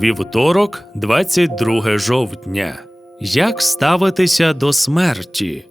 Вівторок, 22 жовтня. Як ставитися до смерті?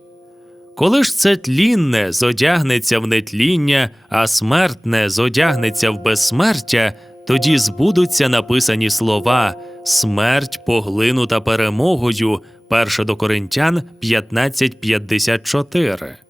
Коли ж це тлінне зодягнеться в нетління, а смертне зодягнеться в безсмертя, тоді збудуться написані слова Смерть поглинута перемогою. 1 до Коринтян 15.54.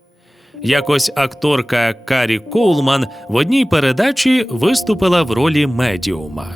Якось акторка Карі Коулман в одній передачі виступила в ролі медіума.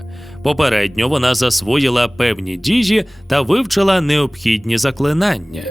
Попередньо вона засвоїла певні дії та вивчила необхідні заклинання.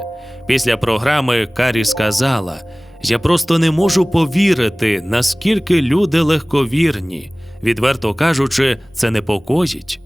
Після програми Карі сказала: Я просто не можу повірити, наскільки люди легковірні. Відверто кажучи, це непокоїть.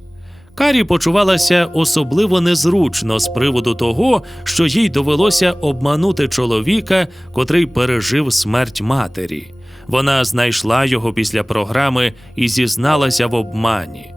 Карі почувалася особливо незручно з приводу того, що їй довелося обманути чоловіка, котрий пережив смерть матері. Вона знайшла його після програми і зізналася в обмані.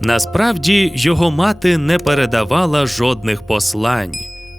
Насправді його мати не передавала жодних послань.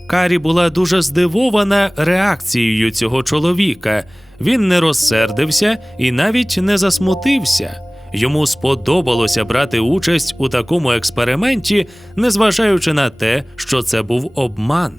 Карі була дуже здивована реакцією цього чоловіка. Він не розсердився і навіть не засмутився. Йому сподобалося брати участь у такому експерименті, незважаючи на те, що це був обман.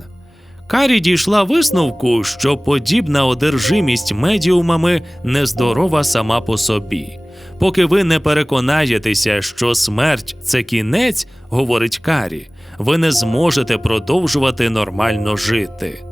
Карі дійшла висновку, що подібна одержимість медіумами нездорова сама по собі. Поки ви не переконаєтеся, що смерть це кінець, говорить Карі, ви не зможете продовжувати нормально жити.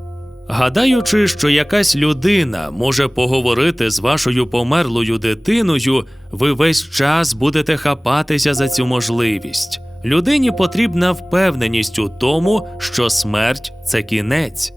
Гадаючи, що якась людина може поговорити з вашою померлою дитиною, ви весь час будете хапатися за цю можливість. Людині потрібна впевненість у тому, що смерть це кінець.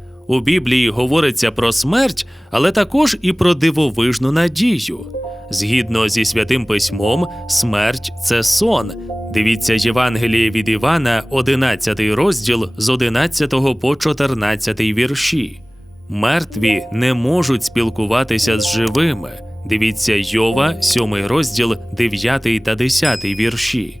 У Біблії говориться про смерть, але також і про дивовижну надію. Згідно зі святим письмом, смерть це сон. Дивіться Євангеліє від Івана, 11 розділ з 11 по 14 вірші. Мертві не можуть спілкуватися з живими. Дивіться Йова, 7 розділ, 9 та 10 вірші.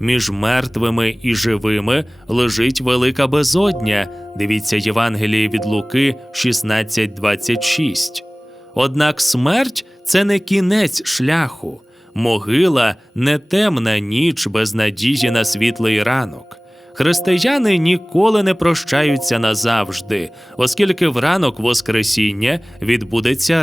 Між мертвими і живими лежить велика безодня. Дивіться Євангеліє від Луки 16.26. Однак смерть це не кінець шляху, могила не темна ніч без надії на світлий ранок. Християни ніколи не прощаються назавжди, оскільки в ранок Воскресіння відбудеться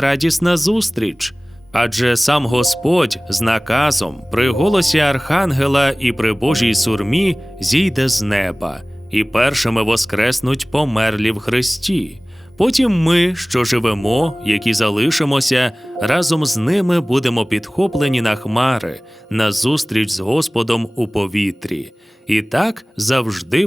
радісна зустріч. Адже сам Господь з наказом при голосі Архангела і при Божій сурмі зійде з неба, і першими воскреснуть померлі в Христі. Потім ми, що живемо, які залишимося, разом з ними будемо підхоплені на хмари, на зустріч з Господом у повітрі. І так завжди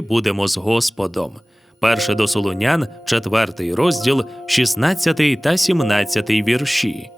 будемо з Господом. Перше до Солонян, 4 розділ, 16 та 17 вірші.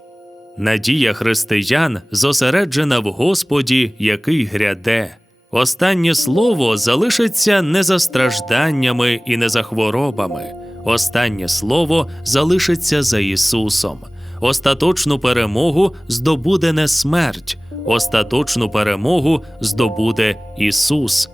Надія християн зосереджена в Господі, який гряде. Останнє слово залишиться не за стражданнями і не за хворобами. Останнє слово залишиться за Ісусом. Остаточну перемогу здобуде не смерть, остаточну перемогу здобуде Ісус.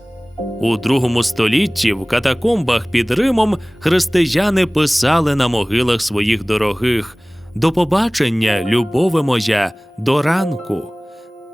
У другому столітті в катакомбах під Римом християни писали на могилах своїх дорогих До побачення, любове моя, до ранку.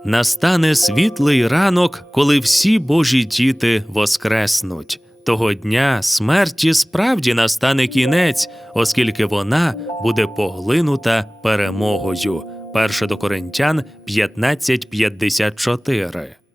Настане світлий ранок, коли всі Божі діти воскреснуть. Того дня смерті справді настане кінець, оскільки вона буде поглинута перемогою. 1 до Коринтян 15.54